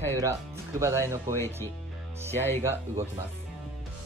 筑波大の攻撃試合が動きます。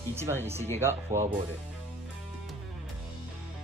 1番石毛がフォアボール。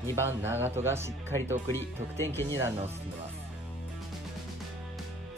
2番長戸がしっかりと送り得点圏にランナーを進めます。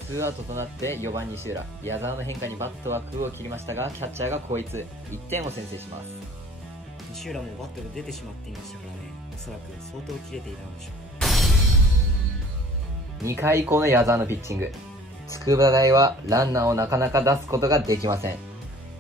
ツーアウトとなって4番西浦。矢沢の変化にバットは空を切りましたがキャッチャーが後逸1点を先制します。西浦もバットが出てしまっていましたからね。おそらく相当切れていたのでしょう。2回以降の矢沢のピッチング筑波大はランナーをなかなか出すことができません。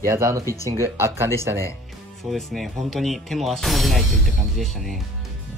矢沢のピッチング圧巻でしたね。そうですね。本当に手も足も出ないといった感じでしたね。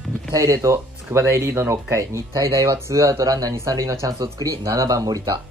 1対0と筑波大リードの6回日体大は2アウトランナー2、3塁のチャンスを作り7番森田。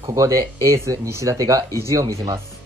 ここでエース西舘が意地を見せます。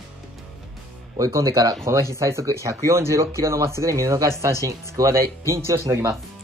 追い込んでからこの日最速146キロのまっすぐで見逃し三振。筑波大ピンチをしのぎます。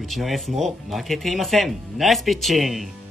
うちのエースも負けていません。ナイスピッチング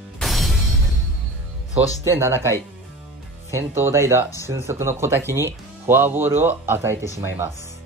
そして7回。先頭代打俊足の小滝にフォアボールを与えてしまいます。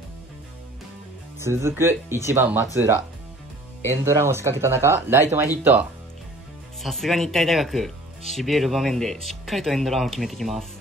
続く1番松浦。エンドランを仕掛けた中ライト前ヒット。さすが日体大学。しびれる場面でしっかりとエンドランを決めてきます。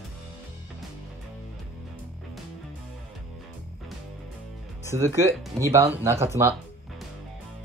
続く2番中妻。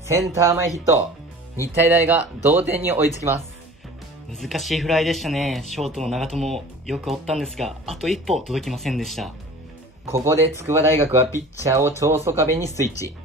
センター前ヒット。日体大が同点に追いつきます難しいフライでしたねショートの長友よく追ったんですがあと一歩届きませんでしたここで筑波大学はピッチャーを長曽壁にスイッチ。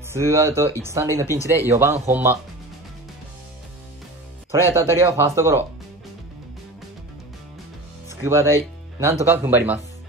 ツーアウト1、3塁のピンチで4番本間。捉えた当たりはファーストゴロ。筑波大、なんとか踏ん張ります。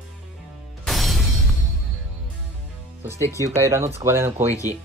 そして9回裏の筑波大の攻撃。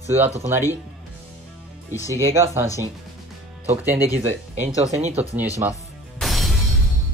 ツーアウトとなり、石毛が三振。得点できず、延長戦に突入します。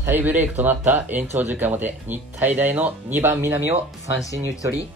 タイブレークとなった延長10回表、日体大の2番南を三振に打ち取り、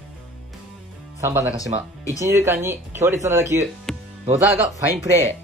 3番中島、1、2塁間に強烈な打球、野沢がファインプレ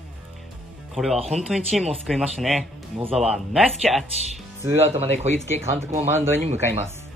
ー。これは本当にチームを救いましたね。野沢、ナイスキャッチ2アウトまでこぎつけ監督もマウンドに向かいます。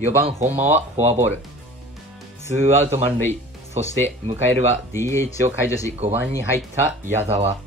4番本間はフォアボール。2アウト満塁。そして迎えるは DH を解除し5番に入った矢沢。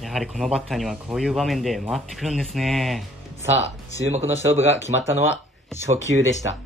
やはりこのバッターにはこういう場面で回ってくるんですね。さあ、注目の勝負が決まったのは初球でした。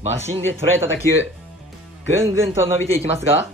マシンで捉えた打球、ぐんぐんと伸びていきますが、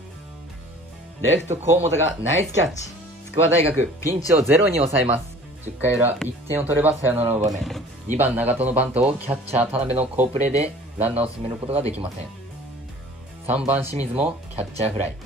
レフト河本がナイスキャッチ。筑波大学ピンチをゼロに抑えます。10回裏、1点を取ればサヨナラの場面。2番長戸のバントをキャッチャー田辺の好プレーでランナーを進めることができません。3番清水もキャッチャーフライ。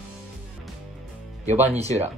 4番西浦。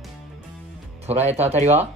捉えた当たりは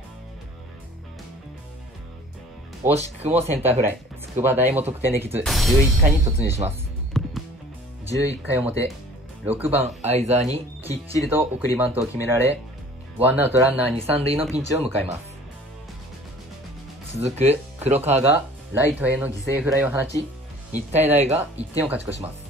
惜しくもセンターフライ。筑波大も得点できず、11回に突入します。11回表、6番相沢にきっちりと送りバントを決められ、ワンアウトランナー2、3塁のピンチを迎えます。続く黒川がライトへの犠牲フライを放ち、日体大が1点を勝ち越します。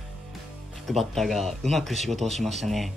各バッターがうまく仕事をしましたね。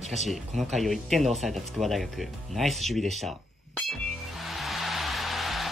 しかしこの回を1点で抑えた筑波大学ナイス守備でした。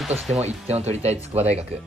としても1点を取りたい筑波大学。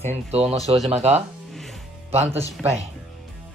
先頭の庄島がバント失敗。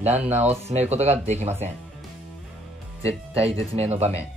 ランナーを進めることができません。絶対絶命の場面。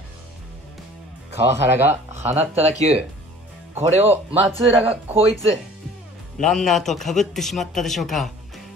川原が放った打球。これを松浦が後逸ランナーとかぶってしまったでしょうか。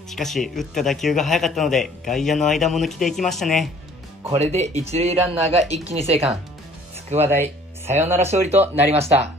しかし打った打球が速かったので外野の間も抜きていきましたね。これで一塁ランナーが一気に生還。筑波大サヨナラ勝利となりました。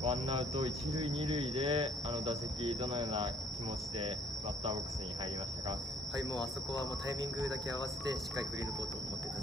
ワンアウト一塁二塁であの打席どのような気持ちでバッターボックスに入りましたか？はいもうあそこはもうタイミングだけ合わせてしっかり振り抜こうと思ってた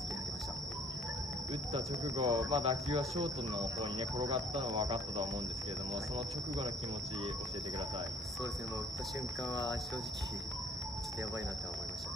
打った直後、まあ、打球はショートの方にね転がったのは分かったとは思うんですけれども、はい、その直後の気持ち教えてください。そうですねもう打った瞬間は正直ちょっとやばいなって思いました。ね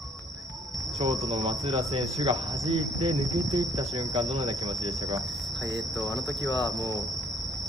ショートの松浦選手が弾いて抜けていった瞬間どのような気持ちでしたか？はいえっとあの時はもう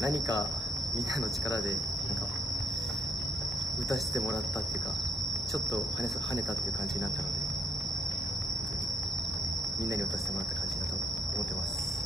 何かみんなの力でなんか打たせてもらったっていうかちょっと跳ね跳ねたっていう感じになったのでみんなに打たせてもらった感じ思ってます。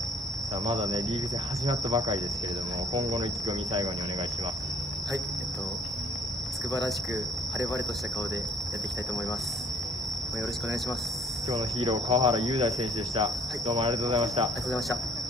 さあまだねリーグ戦始まったばかりですけれども、今後の意気込み最後にお願いします。はいえっと筑波らしく晴れ晴れとした顔でやっていきたいと思います。よろしくお願いします。今日のヒーロー川原雄大選手でした、どうもありがとうございました。ありがとうございました